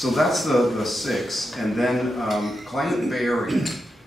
So that's the, the six, and then um, Climate Bay Area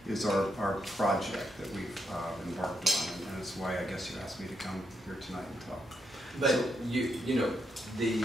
is our, our project that we've uh, embarked on, and that's why I guess you asked me to come here tonight and talk. But you, you know, the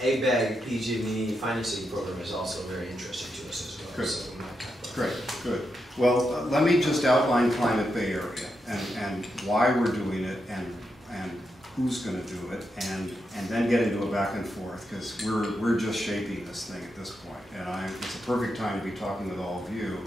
ABAG PG&E financing program is also very interesting to us as well. Good. so we might talk about that. Great, good. Well, uh, let me just outline Climate Bay Area and, and why we're doing it and, and who's gonna do it and, and then get into a back and forth, because we're, we're just shaping this thing at this point. And I, it's a perfect time to be talking with all of you,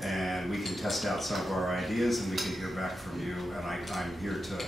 and we can test out some of our ideas and we can hear back from you. And I, I'm here to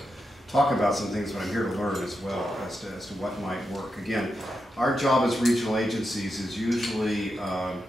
talk about some things, but I'm here to learn as well as to, as to what might work. Again, our job as regional agencies is usually, um,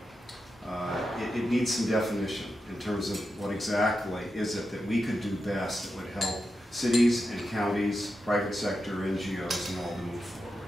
uh, it, it needs some definition in terms of what exactly is it that we could do best that would help cities and counties, private sector, NGOs, and all to move forward.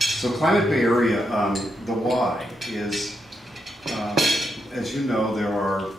So Climate Bay Area, um, the why is, um, as you know, there are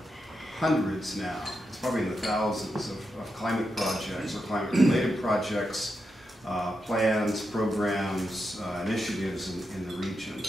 hundreds now, it's probably in the thousands of, of climate projects or climate-related projects, uh, plans, programs, uh, initiatives in, in the region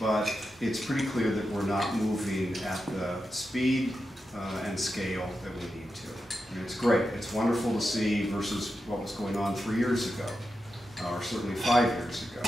but it's pretty clear that we're not moving at the speed uh, and scale that we need to. I mean, it's great, it's wonderful to see versus what was going on three years ago, uh, or certainly five years ago,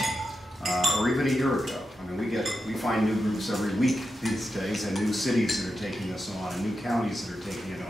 uh, or even a year ago. I mean, we get, we find new groups every week these days, and new cities that are taking us on, and new counties that are taking it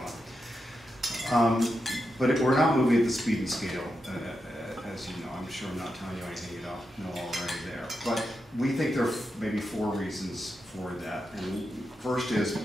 on. Um, But it- we're not moving at the speed and scale, uh, uh, as you know. I'm sure I'm not telling you anything you don't know already there. But we think there are maybe four reasons for that. And first is,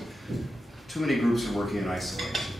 too many groups are working in isolation.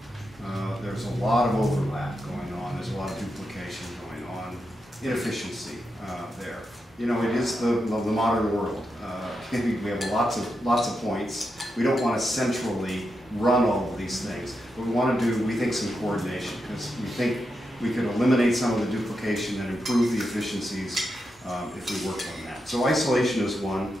Uh, There's a lot of overlap going on, there's a lot of duplication going on, inefficiency uh, there. You know, it is the, the the modern world. Uh, We have lots of, lots of points. We don't want to centrally run all of these things. What we want to do, we think some coordination, because we think we could eliminate some of the duplication and improve the efficiencies um, if we work on that. So isolation is one.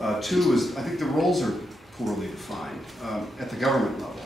Uh, Two is, I think the roles are poorly defined um, at the government level.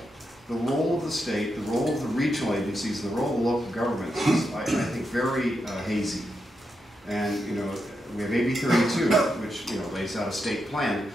The role of the state, the role of the regional agencies, the role of local governments is, I, I think, very uh, hazy. And, you know, we have AB thirty-two, which, you know, lays out a state plan,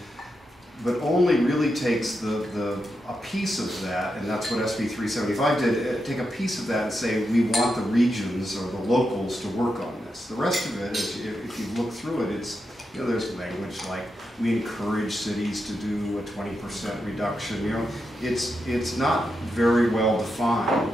but only really takes the, the, a piece of that, and that's what SB three seventy-five did, uh, take a piece of that and say, we want the regions or the locals to work on this. The rest of it, if you look through it, it's, you know, there's language like, we encourage cities to do a twenty percent reduction, you know. It's, it's not very well defined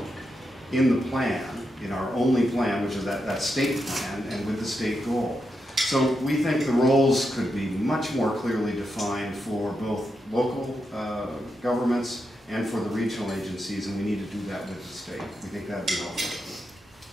in the plan, in our only plan, which is that, that state plan, and with the state goal. So we think the roles could be much more clearly defined for both local uh, governments and for the regional agencies, and we need to do that with the state. We think that'd be helpful.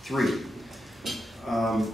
Three, um,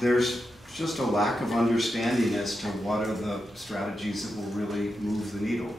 there's just a lack of understanding as to what are the strategies that will really move the needle.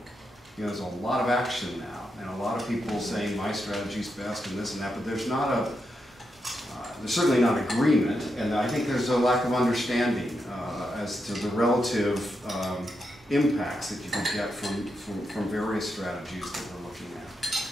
You know, there's a lot of action now, and a lot of people saying my strategy's best and this and that, but there's not a, uh, there's certainly not agreement, and I think there's a lack of understanding uh, as to the relative um, impacts that you can get from, from, from various strategies that we're looking at.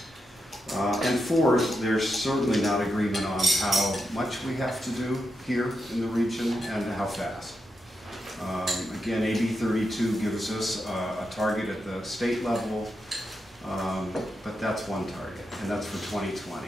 Uh, And fourth, there's certainly not agreement on how much we have to do here in the region and how fast. Um, Again, AB 32 gives us uh, a target at the state level, um, but that's one target, and that's for 2020.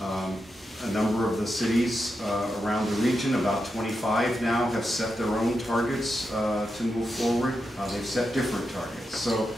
Um, A number of the cities uh, around the region, about 25 now, have set their own targets uh, to move forward. Uh, They've set different targets. So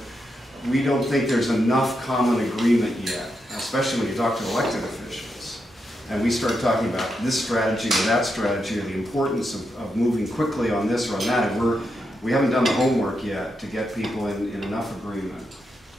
we don't think there's enough common agreement yet, especially when you talk to elected officials. And we start talking about this strategy or that strategy or the importance of, of moving quickly on this or on that. And we're, we haven't done the homework yet to get people in, in enough agreement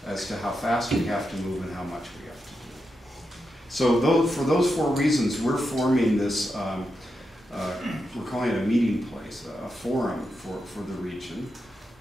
as to how fast we have to move and how much we have to do. So those, for those four reasons, we're forming this, um, uh, we're calling it a meeting place, a forum for, for the region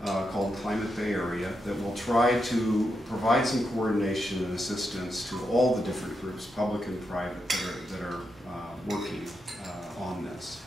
uh, called Climate Bay Area that will try to provide some coordination and assistance to all the different groups, public and private, that are, that are uh, working uh, on this.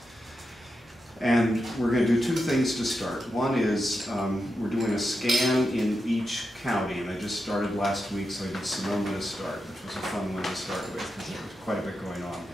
And we're going to do two things to start. One is um, we're doing a scan in each county, and I just started last week, so I did Sonoma to start, which was a fun one to start with because there was quite a bit going on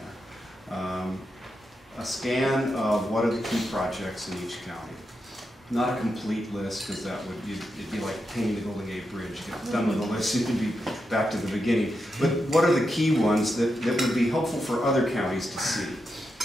there. Um, a scan of what are the key projects in each county. Not a complete list, because that would, you'd- it'd be like painting the Golden Gate Bridge, get done with the list, you'd be back to the beginning. But what are the key ones that, that would be helpful for other counties to see?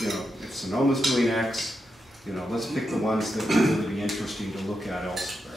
You know, if Sonoma's doing X, you know, let's pick the ones that would really be interesting to look at elsewhere.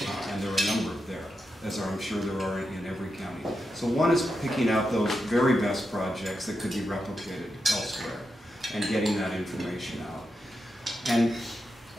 Uh, And there are a number of there, as I'm sure there are in every county. So one is picking out those very best projects that could be replicated elsewhere and getting that information out. And,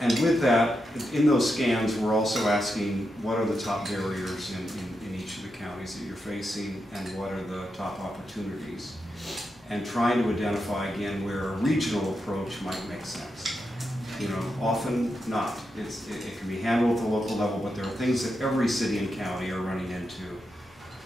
and with that, in those scans, we're also asking, what are the top barriers in, in, in each of the counties that you're facing, and what are the top opportunities? And trying to identify again where a regional approach might make sense. You know, often not. It, it can be handled at the local level, but there are things that every city and county are running into.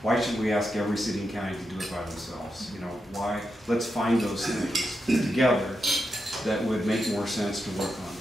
Why should we ask every city and county to do it by themselves? You know, why, let's find those things together that would make more sense to work on.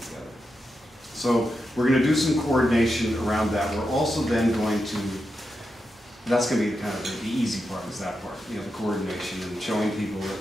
So we're gonna do some coordination around that. We're also then going to, that's gonna be kind of the the easy part, is that part, you know, the coordination and showing people that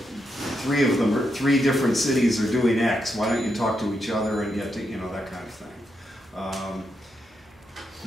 three of them, are three different cities are doing X. Why don't you talk to each other and get to, you know, that kind of thing. Um,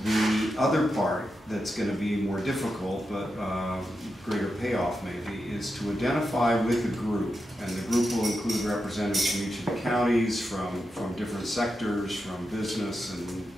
the other part that's gonna be more difficult, but uh, greater payoff maybe, is to identify with the group. And the group will include representatives from each of the counties, from, from different sectors, from business and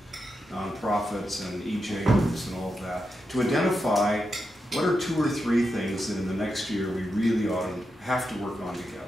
nonprofits and EJ groups and all of that. To identify what are two or three things that in the next year we really ought to have to work on together.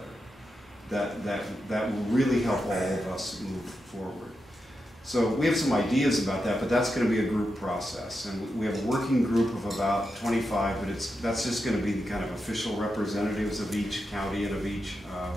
That, that, that will really help all of us move forward. So we have some ideas about that, but that's gonna be a group process. And we have a working group of about twenty-five, but it's, that's just gonna be the kind of official representatives of each county and of each uh,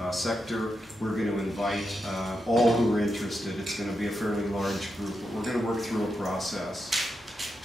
uh, sector. We're gonna invite uh, all who are interested. It's gonna be a fairly large group, but we're gonna work through a process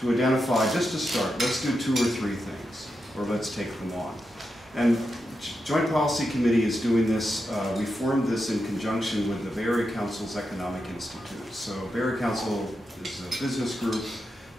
to identify, just to start, let's do two or three things, or let's take them on. And Joint Policy Committee is doing this, uh, we formed this in conjunction with the Bay Area Council's Economic Institute. So Bay Area Council is a business group,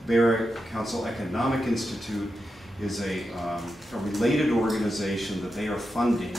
Bay Area Council Economic Institute is a, um, a related organization that they are funding,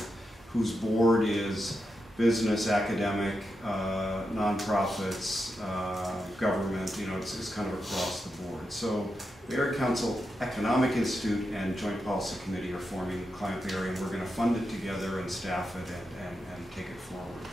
whose board is business, academic, uh, nonprofits, uh, government, you know, it's, it's kind of across the board. So the Area Council Economic Institute and Joint Policy Committee are forming Climate Bay and we're gonna fund it together and staff it and, and, and take it forward.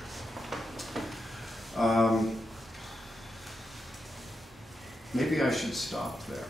Um, Maybe I should stop there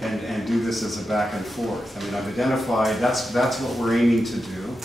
and, and do this as a back and forth. I mean, I've identified, that's, that's what we're aiming to do.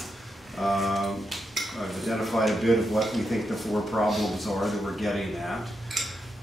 Um, I've identified a bit of what we think the four problems are that we're getting at.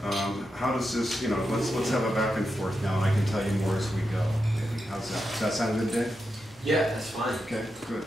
Um, How does this, you know, let's, let's have a back and forth now, and I can tell you more as we go. How's that? Does that sound good, Dave? Yeah, that's fine. Okay, good.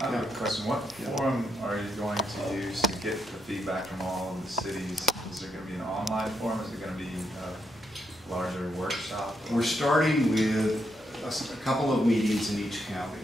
I have a question. What Yeah. forum are you going to use to get the feedback from all of the cities? Is there gonna be an online forum? Is it gonna be a larger workshop? We're starting with a couple of meetings in each county.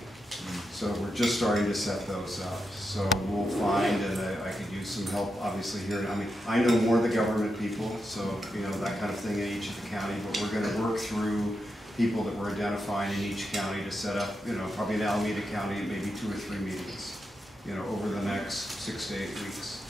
So we're just starting to set those up. So we'll find, and I I could use some help, obviously, here. I mean, I know more of the government people, so, you know, that kind of thing in each of the county, but we're gonna work through people that we're identifying in each county to set up, you know, probably in Alameda County, maybe two or three meetings, you know, over the next six to eight weeks,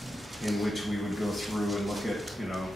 in which we would go through and look at, you know,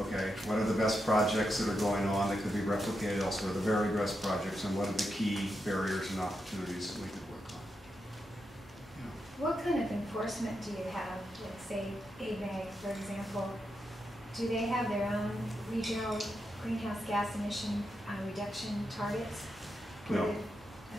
okay, what are the best projects that are going on that could be replicated elsewhere, the very best projects, and what are the key barriers and opportunities that we could work on. What kind of enforcement do you have, let's say ABAG, for example? Do they have their own regional greenhouse gas emission uh, reduction targets? No.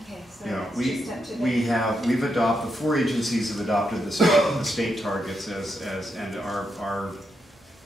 Okay, so Yeah, it's we, just up to we have, we've adopted, the four agencies have adopted the state, the state targets as, as, and our, our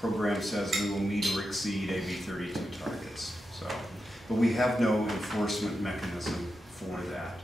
program says we will meet or exceed AB thirty-two targets, so. But we have no enforcement mechanism for that,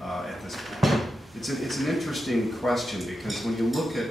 uh, at this point. It's a, it's an interesting question, because when you look at,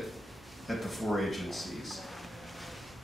at the four agencies,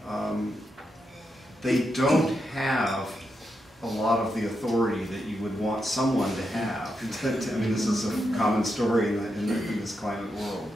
um, they don't have a lot of the authority that you would want someone to have. I mean, this is a common story in, the, in, the, in this climate world.